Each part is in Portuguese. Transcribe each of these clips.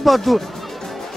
sábado,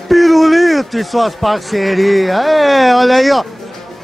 pirulito e suas parcerias. É, olha aí, ó.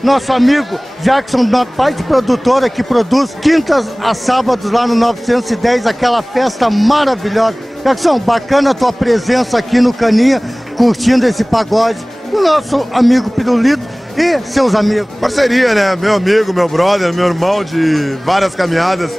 Nosso amigo Jackson, da parte produtora que produz quintas a sábados lá no 910, aquela festa maravilhosa. Jackson, bacana a tua presença aqui no Caninha, curtindo esse pagode. O nosso amigo Pirulito e seus amigos. Parceria, né? Meu amigo, meu brother, meu irmão de várias caminhadas.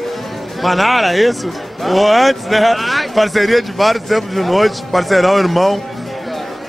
Manara, isso? Ou antes, né? Parceria de vários tempos de noite, parceirão, irmão.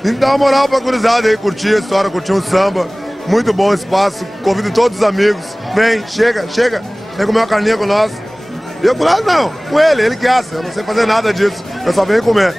E dá uma moral pra gurizada aí, curtir a história, curtir um samba. Muito bom espaço. Convido todos os amigos. Vem, chega, chega. Vem comer uma carninha com nós. Eu com nós não, com ele, ele que assa. Eu não sei fazer nada disso. Eu só venho comer.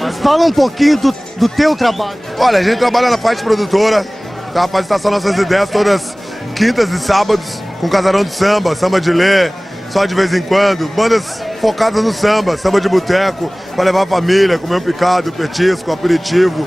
Mas fala um pouquinho do, do teu trabalho. Olha, a gente trabalha na parte produtora, tá? Estar só nossas ideias todas quintas e sábados, com casarão de samba, samba de lê, só de vez em quando. Bandas focadas no samba, samba de boteco, para levar a família, comer um picado, petisco, aperitivo.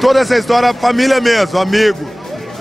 Toda essa história, família mesmo, amigo.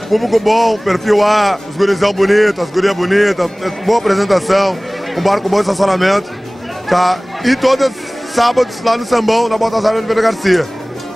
Público bom, perfil A, os gurizão bonito, as gurias bonitas, boa apresentação, um bar com bom estacionamento, tá? E todos sábados lá no Sambão, na de Oliveira Garcia.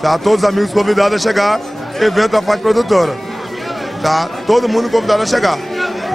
Tá? Todos os amigos convidados a chegar, evento da parte produtora. Tá? Todo mundo convidado a chegar.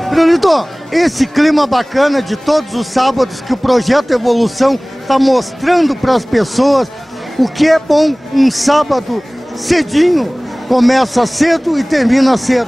Brunito, esse clima bacana de todos os sábados que o Projeto Evolução está mostrando para as pessoas o que é bom um sábado cedinho, começa cedo e termina cedo.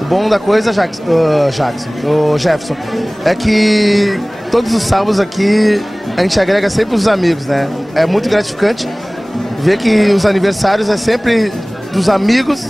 O bom da coisa, Jackson, uh, Jackson uh, Jefferson, é que todos os sábados aqui a gente agrega sempre os amigos, né? É muito gratificante ver que os aniversários é sempre dos amigos.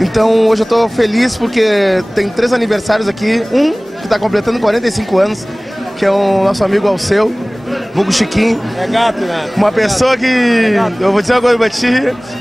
Então hoje eu estou feliz porque tem três aniversários aqui. Um que está completando 45 anos, que é o nosso amigo Alceu, vulgo Chiquinho. É gato, né? Uma pessoa que, eu vou dizer uma coisa pra ti,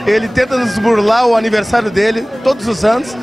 ele tenta nos burlar o aniversário dele todos os anos,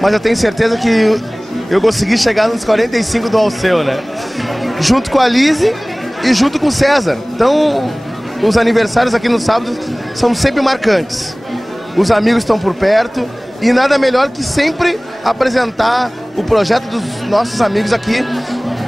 mas eu tenho certeza que eu consegui chegar nos 45 do Alceu, né? Junto com a Lise e junto com o César. Então, os aniversários aqui no sábado são sempre marcantes. Os amigos estão por perto e nada melhor que sempre apresentar o projeto dos nossos amigos aqui.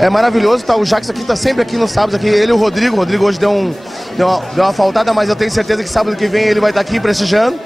É maravilhoso, tá? O Jackson aqui tá sempre aqui nos sábados aqui. Ele e o Rodrigo. O Rodrigo hoje deu, um, deu, uma, deu uma faltada, mas eu tenho certeza que sábado que vem ele vai estar aqui prestigiando.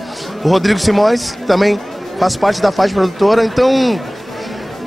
O Rodrigo Simões, também faz parte da faixa produtora. Então,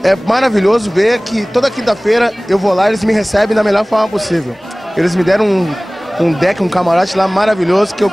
é maravilhoso ver que toda quinta-feira eu vou lá e eles me recebem da melhor forma possível. Eles me deram um, um deck, um camarote lá maravilhoso que eu,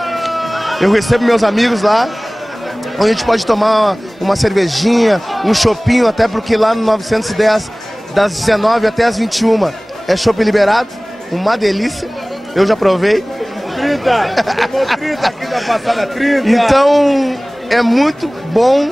eu recebo meus amigos lá, onde a gente pode tomar uma, cervejinha, um chopinho, até porque lá no 910, das 19 até as 21, é chopp liberado, uma delícia, eu já provei. 30, tomou 30 aqui da passada, 30. Então é muito bom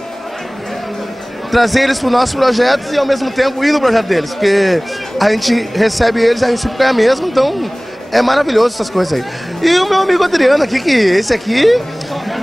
trazer eles para o nosso projeto e ao mesmo tempo ir no projeto deles, porque a gente recebe eles, a gente ganha mesmo, então é maravilhoso essas coisas aí. E o meu amigo Adriano aqui, que esse aqui,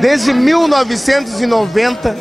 desde 1990,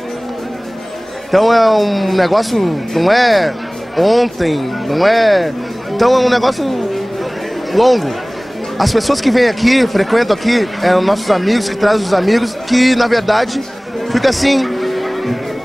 então é um negócio, não é ontem, não é. Então é um negócio longo. As pessoas que vêm aqui, frequentam aqui, é nossos amigos, que trazem os amigos, que na verdade fica assim,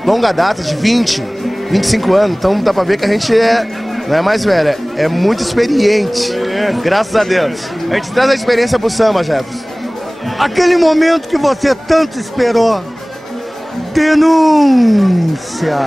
longa data, de 20, 25 anos. Então dá pra ver que a gente é, não é mais velho, é, é muito experiente. Graças a Deus. A gente traz a experiência pro samba, Jefferson. Aquele momento que você tanto esperou. Denúncia.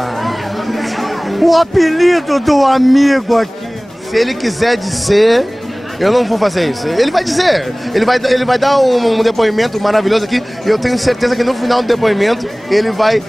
O apelido do amigo aqui. Se ele quiser dizer, eu não vou fazer isso. Ele vai dizer, ele vai, ele vai dar um, um depoimento maravilhoso aqui e eu tenho certeza que no final do depoimento ele vai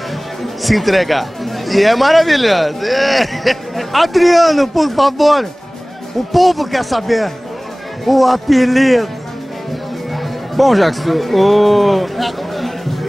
se entregar. E é maravilhoso. É. Adriano, por favor. O povo quer saber. O apelido. Bom, Jackson, o...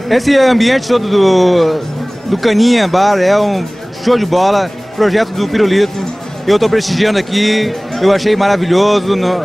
esse ambiente todo do, do Caninha Bar é um show de bola, projeto do Pirulito. Eu estou prestigiando aqui, eu achei maravilhoso, no...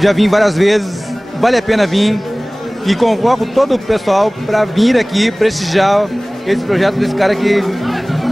já vim várias vezes, vale a pena vir. E convoco todo o pessoal para vir aqui prestigiar esse projeto desse cara que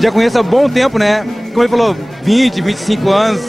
já conheço há bom tempo, né? Como ele falou, 20, 25 anos,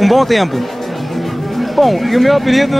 um bom tempo. Bom, e o meu apelido,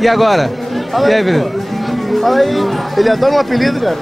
e agora? Fala e aí, aí, pô. Fala aí. Ele adora um apelido, cara.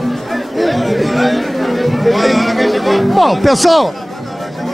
Bom, pessoal,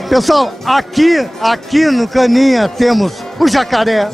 pessoal, aqui, aqui no Caninha temos o jacaré,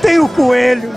tem o coelho.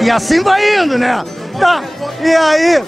E, e assim vai indo, né? Tá, e aí?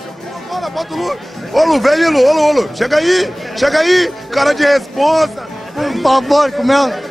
Bora, bota o Lu. Ô Lu, vem aí, Lu, ô Lu. Chega aí, chega aí, cara de responsa. Por favor? Isso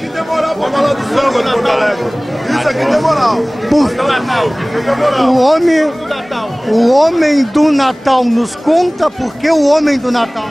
aqui tem moral pra falar do samba de Porto Alegre. Isso aqui tem moral. Por... O homem, o homem do Natal nos conta por que o homem do Natal.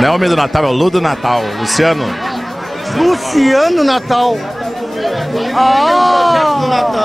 Não é o homem do Natal, é o Lu do Natal. Luciano. Luciano Natal. Ah,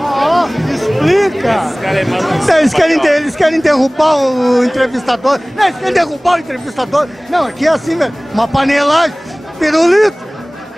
ah explica. Eles querem, eles querem derrubar o entrevistador. Não, eles querem derrubar o entrevistador. Não, aqui é assim mesmo. Uma panelagem, pirulito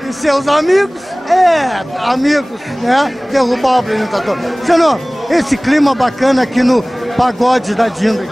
e seus amigos. É, amigos, né? Derrubar o apresentador. Senhor, esse clima bacana aqui no pagode da Dinda.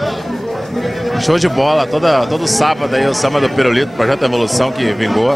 Show de bola, toda, todo sábado aí o samba do Pirulito, Projeto Evolução que vingou.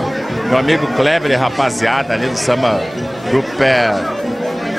Meu amigo Kleber rapaziada ali do samba Grupo Pé,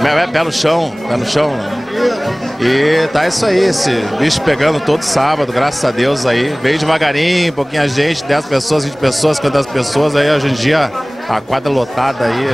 Pé, Pé no Chão, Pé no Chão. E tá isso aí, esse bicho pegando todo sábado, graças a Deus aí. Veio devagarinho, pouquinha gente, 10 pessoas, 20 pessoas, 50 pessoas, aí hoje em dia a quadra lotada aí,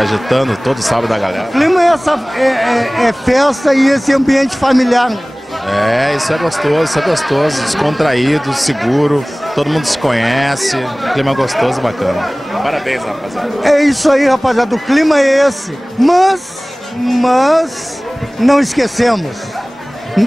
agitando todo sábado a galera. O clima é, essa, é, é- é festa e esse ambiente familiar. né? É, isso é gostoso, isso é gostoso, descontraído, seguro, todo mundo se conhece, clima gostoso, bacana. Parabéns, rapaziada. É isso aí, rapaziada. O clima é esse. Mas, mas, não esquecemos.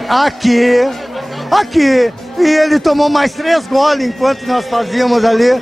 Aqui, aqui. E ele tomou mais três goles enquanto nós fazíamos ali.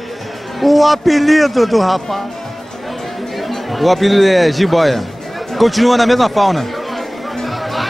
O apelido do rapaz. O apelido é Jiboia. Continua na mesma fauna.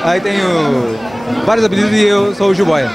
Aí tenho vários apelidos e eu sou o Jiboia.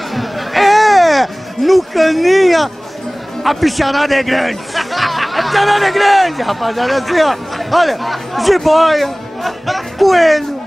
É, no caninha, a bicharada é grande. A bicharada é grande, rapaziada. Assim, ó. Olha, jiboia, coelho,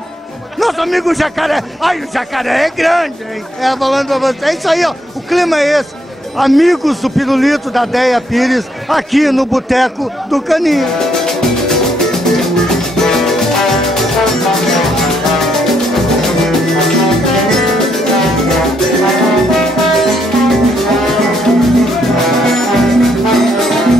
nosso amigo jacaré. Ai, o jacaré é grande, hein? É, falando pra você. É isso aí, ó. O clima é esse. Amigos do Pirulito da Deia Pires, aqui no Boteco do Caninha.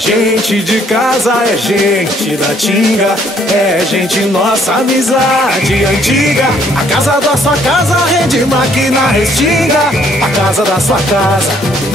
Gente! De casa, é gente da Tinga, é gente nossa amizade antiga. A casa da sua casa, Rede Máquina Restinga. A casa da sua casa,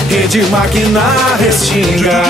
Rede Máquina Restinga.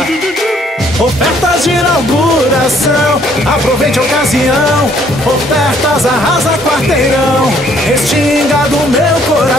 Ofertas de inauguração, aproveite a ocasião. Ofertas arrasa quarteirão,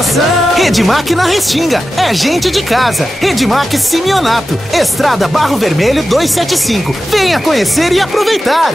coração. Rede Máquina Restinga, é gente de casa. Redmac Simeonato, Estrada Barro Vermelho 275. Venha conhecer e aproveitar.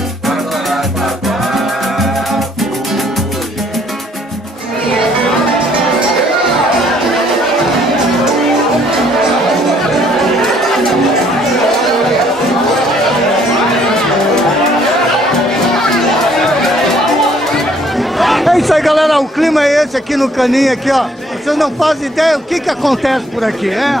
Aqui no Caninha, aqui, ó. Vocês não fazem ideia o que, que acontece por aqui. É,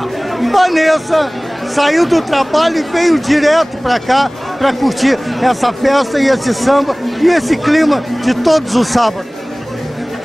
Vanessa saiu do trabalho e veio direto pra cá pra curtir essa festa e esse samba e esse clima de todos os sábados.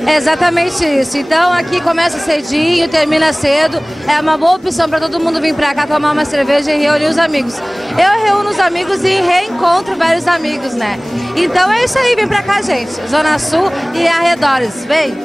É exatamente isso. Então aqui começa cedinho, termina cedo. É uma boa opção para todo mundo vir para cá tomar uma cerveja e reunir os amigos. Eu reúno os amigos e reencontro velhos amigos, né? Então é isso aí, vem pra cá, gente. Zona Sul e arredores. Vem!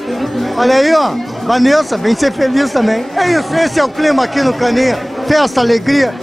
Olha aí, ó. Vanessa, vem ser feliz também. É isso, esse é o clima aqui no Caninha. Festa, alegria,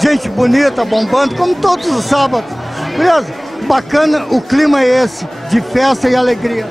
gente bonita, bombando, como todos os sábados. Beleza? Bacana, o clima é esse, de festa e alegria.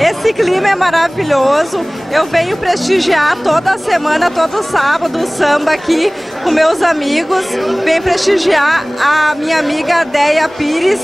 Esse clima é maravilhoso. Eu venho prestigiar toda semana, todo sábado, o samba aqui com meus amigos. Venho prestigiar a minha amiga Deia Pires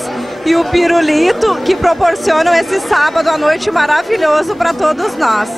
e o Pirulito, que proporcionam esse sábado à noite maravilhoso para todos nós.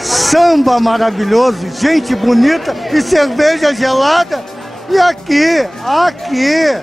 Samba maravilhoso, gente bonita e cerveja gelada E aqui, aqui,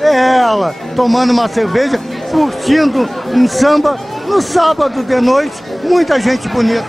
ela, tomando uma cerveja, curtindo um samba no sábado de noite, muita gente bonita.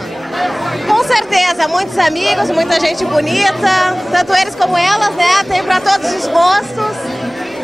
Com certeza, muitos amigos, muita gente bonita, tanto eles como elas, né? Tem para todos os gostos.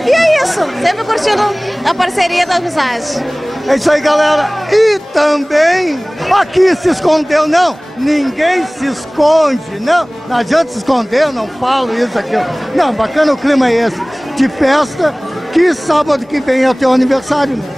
E é isso, sempre curtindo a parceria da amizade. É isso aí, galera. E também aqui se escondeu, não. Ninguém se esconde, não. Não adianta se esconder, eu não falo isso aqui. Não, bacana o clima é esse. De festa, que sábado que vem é o teu aniversário. É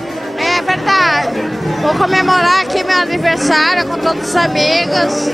verdade. Vou comemorar aqui meu aniversário com todos os amigos.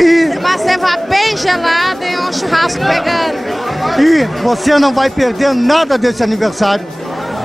E Uma ceva bem gelada e um churrasco pegando. E você não vai perder nada desse aniversário.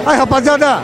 Aí, rapaziada,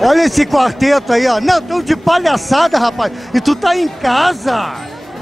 olha esse quarteto aí, ó. Não, tão de palhaçada, rapaz. E tu tá em casa.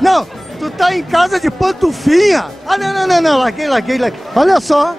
Não, tu tá em casa de pantufinha. Ah, não, não, não, não. Larguei, larguei, larguei. Olha só.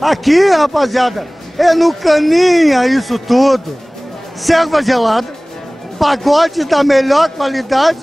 Aqui, rapaziada, é no caninha isso tudo. Serva gelada, pagode da melhor qualidade.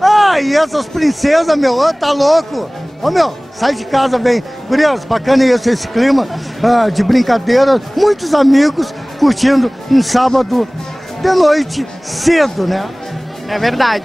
Ah, e essas princesas, meu, tá louco. Ô, meu, sai de casa, vem. Gurias, bacana esse, esse clima ah, de brincadeira. Muitos amigos curtindo um sábado de noite, cedo, né? É verdade.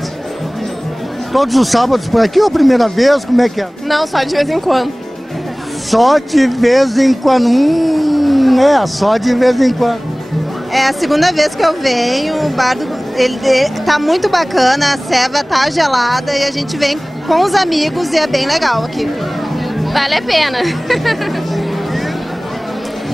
Todos os sábados por aqui ou primeira vez? Como é que é? Não, só de vez em quando. Só de vez em quando. Hum, é, só de vez em quando. É a segunda vez que eu venho, o bar do, ele, ele tá muito bacana, a ceva tá gelada e a gente vem com os amigos e é bem legal aqui. Vale a pena.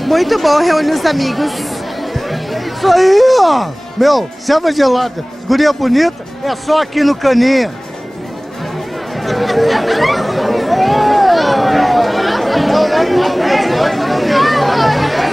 Muito bom reunir os amigos. Isso aí, ó. Meu, selva gelada. Guria bonita, é só aqui no Caninha.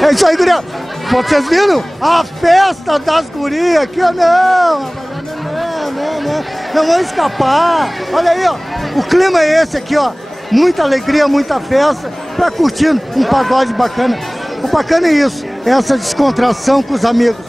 É isso aí, guria. Vocês viram? A festa das gurias aqui, ó. Não, não, não, não. Não vão escapar. Olha aí, ó. O clima é esse aqui, ó. Muita alegria, muita festa. Pra curtindo um pagode bacana. O bacana é isso, essa descontração com os amigos.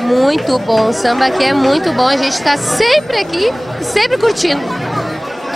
Muito bom, o samba aqui é muito bom, a gente está sempre aqui, sempre curtindo.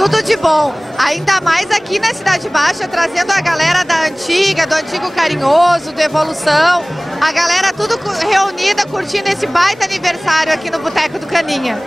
Tudo de bom. Ainda mais aqui na Cidade Baixa, trazendo a galera da antiga, do antigo carinhoso, do Evolução. A galera tudo reunida, curtindo esse baita aniversário aqui no Boteco do Caninha.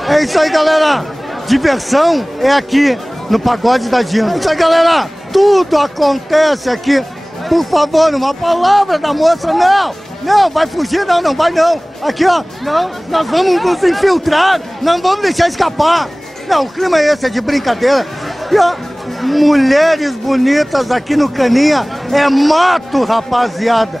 É isso aí, galera. Diversão é aqui no Pagode da Dina. É isso aí, galera. Tudo acontece aqui. Por favor, uma palavra da moça, não. Não, vai fugir, não, não vai não. Aqui, ó, não, nós vamos nos infiltrar, não vamos deixar escapar. Não, o clima é esse, é de brincadeira. E ó, mulheres bonitas aqui no Caninha é mato, rapaziada.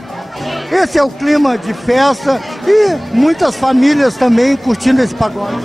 Esse é o clima de festa e muitas famílias também curtindo esse pagode.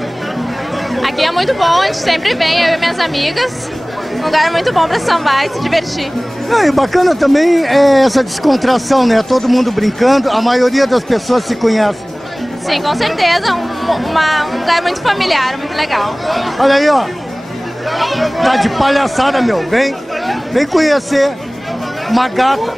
Aqui é muito bom, a gente sempre vem, eu e minhas amigas. Um lugar muito bom para sambar e se divertir. Não, e bacana também é essa descontração, né? Todo mundo brincando, a maioria das pessoas se conhece. Sim, com certeza, um, uma- um lugar muito familiar, muito legal. Olha aí, ó. Tá de palhaçada, meu. Vem, vem conhecer uma gata.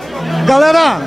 Galera,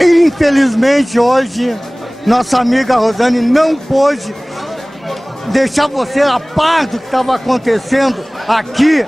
infelizmente hoje nossa amiga Rosane não pôde deixar você a par do que estava acontecendo aqui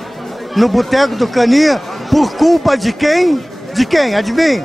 no Boteco do Caninha por culpa de quem? De quem? Adivinha?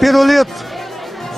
Pirulito.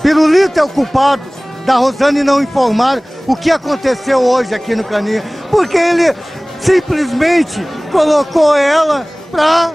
Pirulito é o culpado da Rosane não informar o que aconteceu hoje aqui no Caninha. Porque ele simplesmente colocou ela pra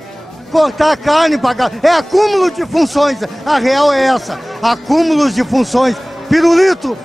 cortar a carne pagar. É acúmulo de funções. A real é essa. Acúmulos de funções. Pirulito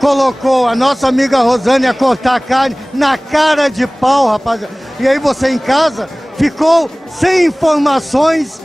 colocou a nossa amiga Rosane a cortar a carne na cara de pau, rapaz. E aí você em casa ficou sem informações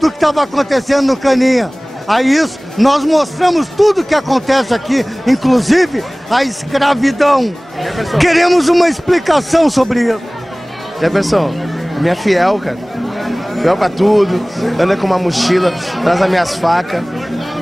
do que estava acontecendo no Caninha. Aí isso, nós mostramos tudo que acontece aqui, inclusive a escravidão. Queremos uma explicação sobre isso. Jefferson, minha fiel, cara. Fiel pra tudo, anda com uma mochila, traz as minhas facas,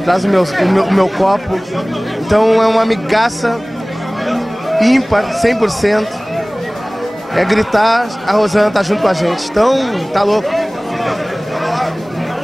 traz o meu, o meu, o meu copo. Então é uma amigaça ímpar, 100%. É gritar, a Rosana tá junto com a gente. Então, tá louco.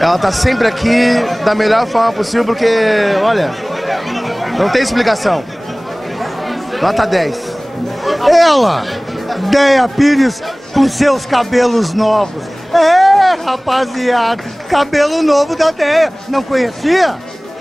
Ela tá sempre aqui da melhor forma possível, porque, olha, não tem explicação. Nota 10. Ela, Deia Pires, com seus cabelos novos. É, rapaziada, cabelo novo da Deia. Não conhecia?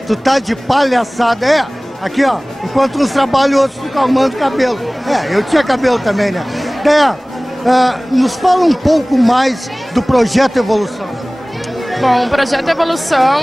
Tu tá de palhaçada, é? Aqui, ó, enquanto uns trabalham, outros ficam arrumando cabelo. É, eu tinha cabelo também, né? Deia, ah, nos fala um pouco mais do Projeto Evolução. Bom, o Projeto Evolução,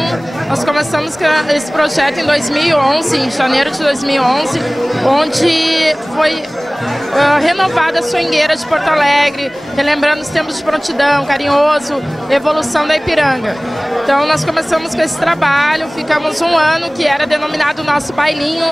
nós começamos com esse projeto em 2011, em janeiro de 2011, onde foi uh, renovada a swingueira de Porto Alegre, relembrando os tempos de prontidão, carinhoso, evolução da Ipiranga. Então nós começamos com esse trabalho, ficamos um ano que era denominado nosso bailinho,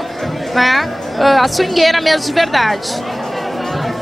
né? Uh, a swingueira mesmo de verdade.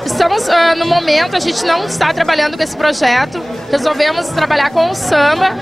Estamos uh, no momento, a gente não está trabalhando com esse projeto, resolvemos trabalhar com o samba.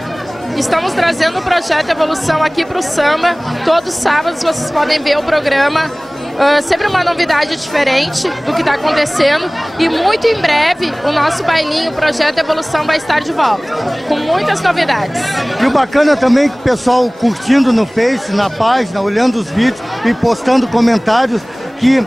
Estamos trazendo o projeto Evolução aqui para o samba. Todos os sábados vocês podem ver o programa. Uh, sempre uma novidade diferente do que está acontecendo. E muito em breve o nosso bailinho, o projeto Evolução, vai estar de volta, com muitas novidades. E o bacana também que o pessoal curtindo no Face, na página, olhando os vídeos e postando comentários, que uh,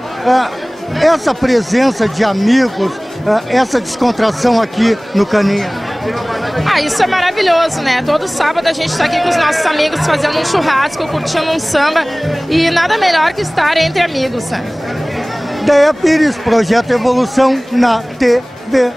essa presença de amigos, uh, essa descontração aqui no Caninha. Ah, isso é maravilhoso, né? Todo sábado a gente está aqui com os nossos amigos fazendo um churrasco, curtindo um samba e nada melhor que estar entre amigos, né? Deia Pires, Projeto Evolução na TV.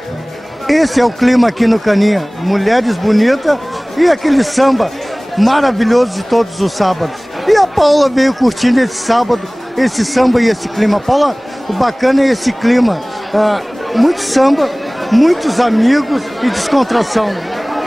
Esse é o clima aqui no Caninha. Mulheres bonitas e aquele samba maravilhoso de todos os sábados. E a Paula veio curtindo esse sábado, esse samba e esse clima. Paula, o bacana é esse clima. Ah, muito samba, muitos amigos e descontração.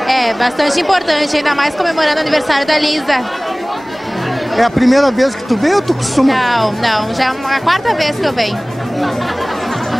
É, bastante importante, ainda mais comemorando o aniversário da Lisa. É a primeira vez que tu vem ou tu costuma? Não, não, já é a quarta vez que eu venho.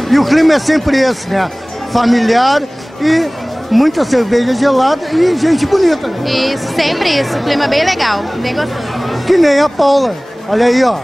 E o clima é sempre esse, né? Familiar e muita cerveja gelada e gente bonita. Né? Isso, sempre isso. Clima bem legal, bem gostoso. Que nem a Paula. Olha aí, ó.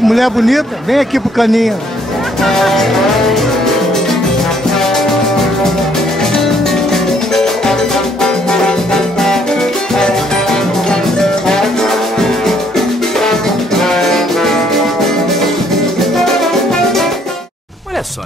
Mulher bonita, vem aqui pro Caninha.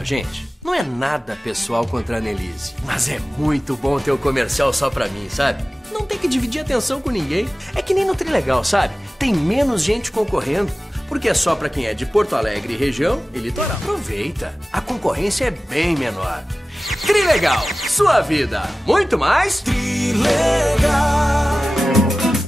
Gente, não é nada pessoal contra a Nelise, mas é muito bom ter o comercial só pra mim, sabe? Não tem que dividir atenção com ninguém. É que nem no Trilegal, sabe? Tem menos gente concorrendo. Porque é só pra quem é de Porto Alegre região e litoral. Aproveita, a concorrência é bem menor. Trilegal, sua vida, muito mais. Trilegal.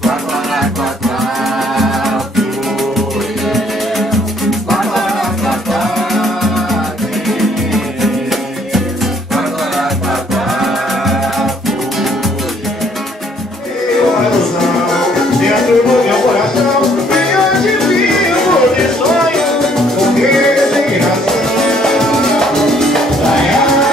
Dentro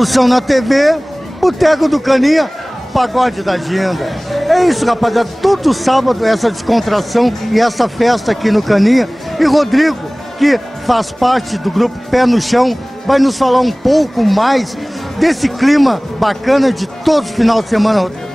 Projeto Evolução na TV, Boteco do Caninha, Pagode da Agenda. É isso, rapaziada. Todo sábado essa descontração e essa festa aqui no Caninha. E Rodrigo, que faz parte do grupo Pé no Chão, vai nos falar um pouco mais desse clima bacana de todo final de semana, Rodrigo.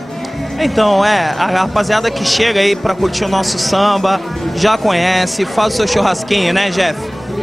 Então, é, a rapaziada que chega aí pra curtir o nosso samba, já conhece, faz o seu churrasquinho, né, Jeff?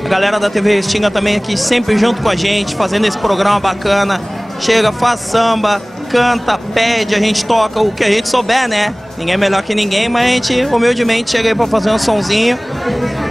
A galera da TV Restinga também aqui sempre junto com a gente, fazendo esse programa bacana. Chega, faz samba, canta, pede, a gente toca o que a gente souber, né? Ninguém é melhor que ninguém, mas a gente humildemente chega aí pra fazer um sonzinho.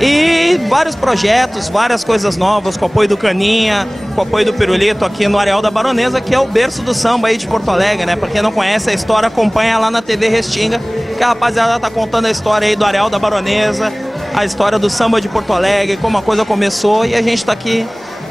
E vários projetos, várias coisas novas, com apoio do Caninha, com apoio do Pirulito aqui no Areal da Baronesa, que é o berço do samba aí de Porto Alegre, né? Pra quem não conhece a história, acompanha lá na TV Restinga, que a rapaziada tá contando a história aí do Areal da Baronesa, a história do samba de Porto Alegre, como a coisa começou, e a gente tá aqui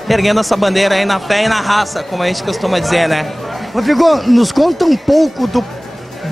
erguendo essa bandeira aí na fé e na raça, como a gente costuma dizer, né? Rodrigo, nos conta um pouco do,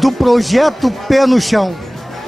do projeto Pé no Chão.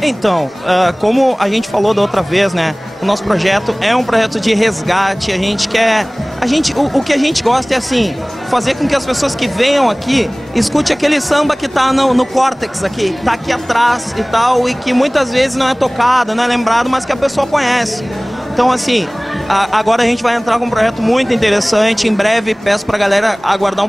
Então, ah, como a gente falou da outra vez, né? O nosso projeto é um projeto de resgate. A gente quer, a gente, o, o que a gente gosta é assim, fazer com que as pessoas que venham aqui escute aquele samba que tá no, no córtex aqui, tá aqui atrás e tal, e que muitas vezes não é tocado, não é lembrado, mas que a pessoa conhece. Então, assim, a- agora a gente vai entrar com um projeto muito interessante. Em breve, peço pra galera aguardar um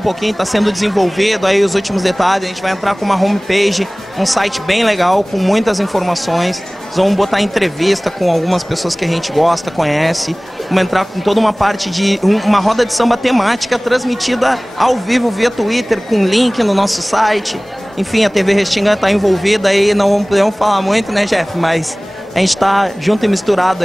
pouquinho, tá sendo desenvolvido aí os últimos detalhes. A gente vai entrar com uma homepage, um site bem legal, com muitas informações. Vamos botar entrevista com algumas pessoas que a gente gosta, conhece. Vamos entrar com toda uma parte de um- uma roda de samba temática transmitida ao vivo via Twitter, com link no nosso site. Enfim, a TV Restinga está envolvida aí, não podemos falar muito, né, Jeff? Mas a gente está junto e misturado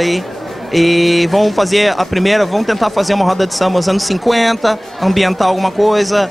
aí. E vamos fazer a primeira, vamos tentar fazer uma roda de samba nos anos 50, ambientar alguma coisa.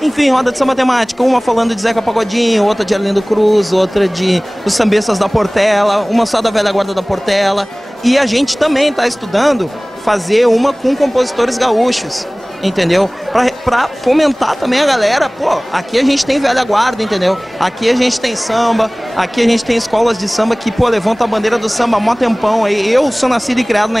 Enfim, roda de samba temática, uma falando de Zeca Pagodinho, outra de Arlindo Cruz, outra de os sambistas da Portela, uma só da velha guarda da Portela. E a gente também está estudando fazer uma com compositores gaúchos, entendeu? Pra, pra fomentar também a galera, pô, aqui a gente tem velha guarda, entendeu? Aqui a gente tem samba, aqui a gente tem escolas de samba que, pô, levantam a bandeira do samba há mó tempão aí. Eu sou nascido e criado na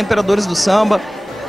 Imperadores do Samba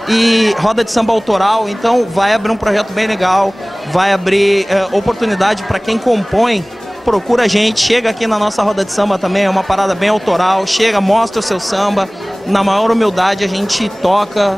e roda de samba autoral, então vai abrir um projeto bem legal, vai abrir eh, oportunidade para quem compõe. Procura a gente, chega aqui na nossa roda de samba também, é uma parada bem autoral. Chega, mostra o seu samba, na maior humildade a gente toca.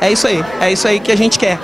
É isso aí, é isso aí que a gente quer.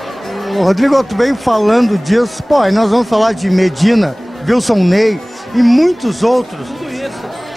Ô, Rodrigo, tu vem falando disso. Pô, aí nós vamos falar de Medina, Wilson Ney e muitos outros.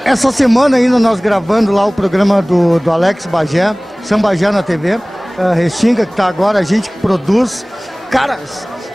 Essa semana ainda nós gravando lá o programa do, do Alex Bagé, Sambagé na TV, a Restinga, que tá agora, a gente que produz. Cara,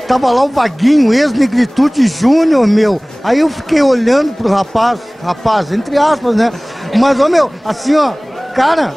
tava lá o Vaguinho, ex-Negritude Júnior, meu. Aí eu fiquei olhando pro rapaz, rapaz, entre aspas, né? Mas, ó, meu, assim, ó, cara,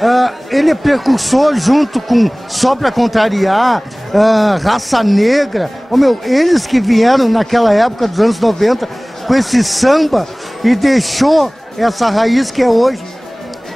ah, ele é precursor junto com Só Pra Contrariar, ah, Raça Negra. Ô, meu, eles que vieram naquela época dos anos 90 com esse samba e deixou essa raiz que é hoje.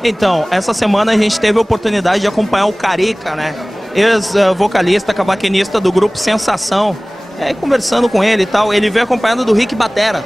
Então, essa semana a gente teve a oportunidade de acompanhar o Carica, né? Ex-vocalista, cavaquinista do grupo Sensação. Aí, conversando com ele e tal, ele veio acompanhado do Rick Batera,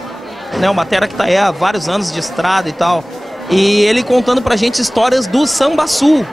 né? O Batera que tá aí há vários anos de estrada e tal. E ele contando pra gente histórias do Samba Sul.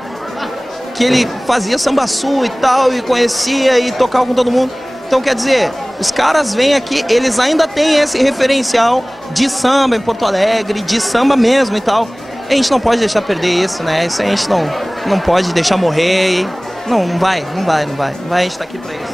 Que ele fazia Samba Sul e tal, e conhecia e tocava com todo mundo. Então, quer dizer, os caras vêm aqui, eles ainda têm esse referencial de samba em Porto Alegre, de samba mesmo e tal. A gente não pode deixar perder isso, né? Isso a gente não, não pode deixar morrer. Não, não vai, não vai, não vai. Não vai, a gente tá aqui pra isso.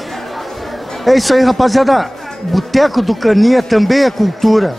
É isso aí, rapaziada. Boteco do Caninha também é cultura.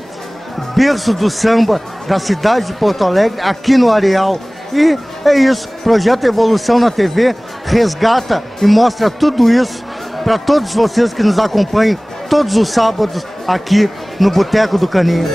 Berço do samba da cidade de Porto Alegre, aqui no Areal. E é isso, Projeto Evolução na TV resgata e mostra tudo isso para todos vocês que nos acompanham todos os sábados aqui no Boteco do Caninha.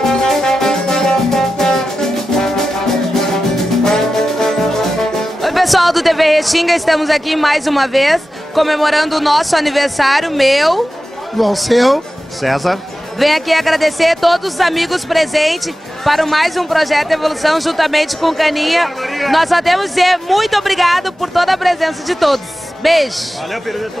Estamos aqui mais uma vez comemorando o nosso aniversário, meu. Igual seu. César. Venho aqui agradecer todos os amigos presentes para o mais um projeto Evolução juntamente com o Caninha. Nós só temos que dizer muito obrigado por toda a presença de todos. Beijo. Valeu, Pirulito.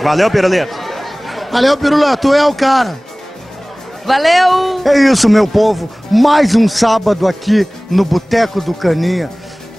Valeu, Pirulito. Valeu, Pirula, tu é o cara. Valeu! É isso, meu povo. Mais um sábado aqui no Boteco do Caninha.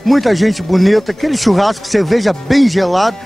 Muita gente bonita, aquele churrasco, cerveja bem gelado,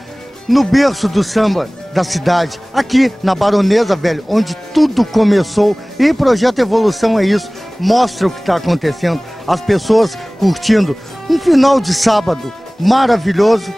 no berço do samba da cidade. Aqui na Baronesa, velho, onde tudo começou. E Projeto Evolução é isso. Mostra o que está acontecendo. As pessoas curtindo. Um final de sábado maravilhoso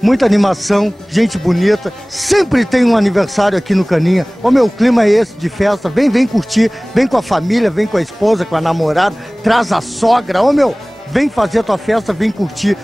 muita animação, gente bonita. Sempre tem um aniversário aqui no Caninha. O meu clima é esse de festa. Vem, vem curtir, vem com a família, vem com a esposa, com a namorada, traz a sogra. Ô meu, vem fazer a tua festa, vem curtir.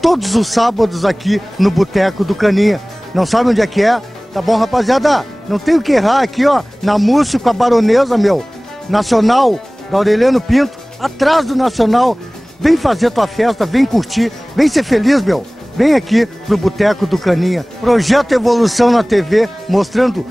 Todos os sábados aqui no Boteco do Caninha. Não sabe onde é que é? Tá bom, rapaziada? Não tem o que errar aqui, ó, na Múcio com a Baronesa, meu. Nacional, da Aureliano Pinto, atrás do Nacional. Vem fazer tua festa, vem curtir, vem ser feliz, meu. Vem aqui pro Boteco do Caninha. Projeto Evolução na TV, mostrando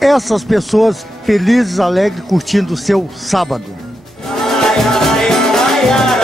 essas pessoas felizes, alegres, curtindo o seu sábado. Ai, ai, ai,